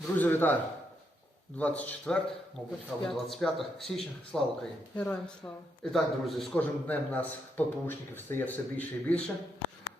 Друзі, вітаю! 24, мабуть, або 25 січня. Слава Україні! Героям слава. І так, друзі, з кожним днем нас ППУшників стає все більше і більше.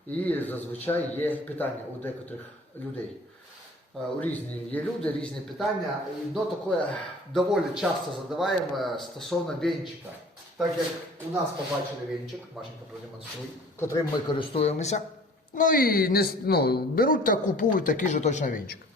І зазвичай є питання у декотрих людей. Е, У різні є люди, різні питання. І одно таке доволі часто задаваємо стосовно венчика. Так як у нас побачили венчик, Машенька продемонструє, котрим ми користуємося. Ну і не, ну, беруть та купують такий же точно венчик.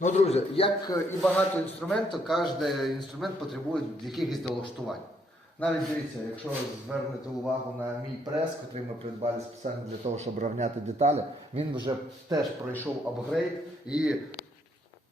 Ну, друзі, як е, і багато інструментів, кожен інструмент потребує якихось долаштувань. Навіть дивіться, якщо звернете увагу на мій прес, який ми придбали спеціально для того, щоб рівняти деталі, він вже теж пройшов апгрейд і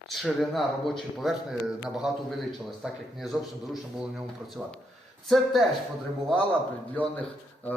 ширина робочої поверхні набагато увеличилась, так як не зовсім зручно було в ньому працювати. Це теж потребувало определених е,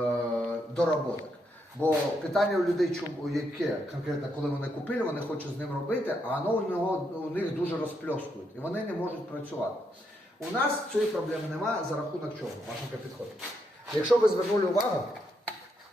доработок. Бо питання у людей, чому яке конкретно, коли вони купили, вони хочуть з ним робити, а воно у, нього, у них дуже розпльоскують, і вони не можуть працювати. У нас цієї проблеми немає за рахунок чого? Машенька підходить. Якщо ви звернули увагу,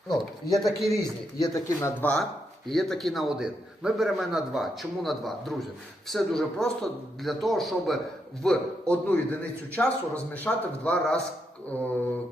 Ну, є такі різні. Є такі на 2 і є такі на 1. Ми беремо на 2. Чому на 2? Друзі, все дуже просто для того, щоб в одну єдиницю часу розмішати в два рази е,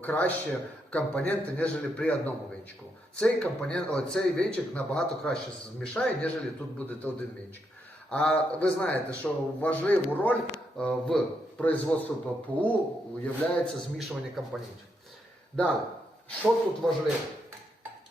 краще компоненти, ніж при одному венчику. Цей компонент, о, цей венчик набагато краще змішає, ніж тут буде один венчик. А ви знаєте, що важливу роль е, в производстві ППУ є змішування компонентів. Далі, що тут важливо?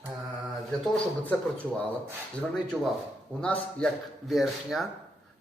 Е, Для того, щоб це працювало, зверніть увагу, у нас як верхня,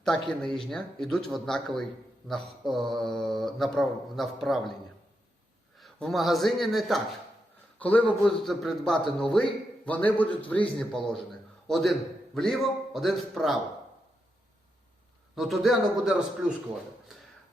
так і нижня йдуть в однаковій нах- е. В магазині не так. Коли ви будете придбати новий, вони будуть в різні положення. Один вліво, один вправо. Ну туди воно буде розплюскувати.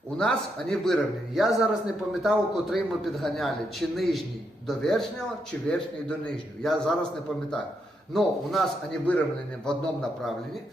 У нас вони вирівняні. Я зараз не пам'ятав, котрий ми підганяли, чи нижній до верхнього, чи верхній до нижнього. Я зараз не пам'ятаю. Но у нас вони вирівняні в одному направленні.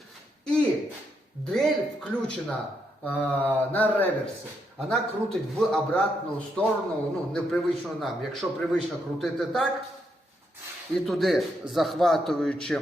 І дрель включена е, на реверсі. Вона крутить в обратну сторону, ну, непривичну нам. Якщо привично крутити так, і туди захватуючи е,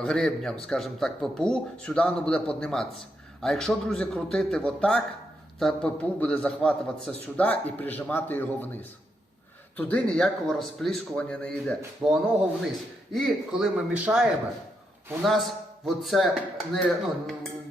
гребням, скажімо так, ППУ, сюди воно буде підніматися. А якщо, друзі, крутити отак, то ППУ буде захватуватися сюди і прижимати його вниз. Туди ніякого розпліскування не йде, бо воно вниз. І коли ми мішаємо, у нас оце не, ну,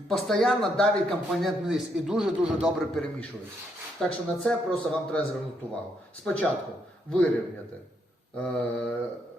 постійно давить компонент вниз і дуже-дуже добре перемішується. Так що на це просто вам треба звернути увагу. Спочатку вирівняти е,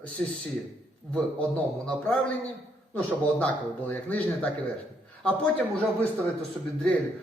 CC в одному направленні, ну, щоб однаково було як нижнє, так і верхнє. А потім вже виставити собі дрель е,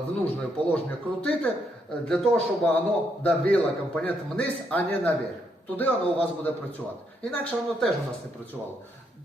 в нужне положення крутити, е, для того, щоб воно давило компонент вниз, а не наверх. Туди воно у вас буде працювати. Інакше воно теж у нас не працювало.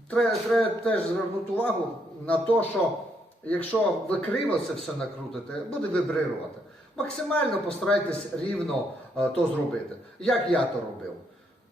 Треба, треба теж звернути увагу на те, що якщо ви криво це все накрутите, буде вибрирувати. Максимально постарайтесь рівно е, то зробити. Як я то робив.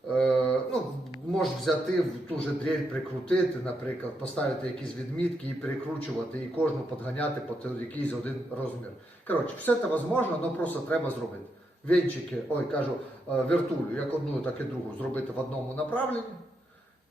Е, ну, можеш взяти в ту же дрель, прикрутити, наприклад, поставити якісь відмітки і перекручувати, і кожну підганяти по якийсь один розмір. Коротше, все це можливо, але просто треба зробити. Венчики, ой, кажу, е, вертулю, як одну, так і другу, зробити в одному направленні.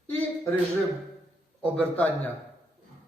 І режим обертання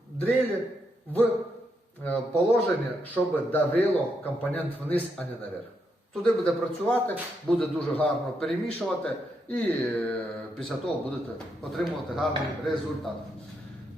дрелі в е, положенні, щоб давило компонент вниз, а не наверх. Туди буде працювати, буде дуже гарно перемішувати, і е, після того будете отримувати гарний результат.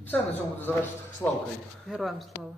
Все на цьому буде завершити. Слава Україні! Героям слава.